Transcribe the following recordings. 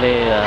ini ya.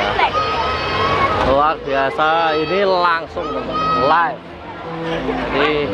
Luar biasa. Ini langsung live. Jadi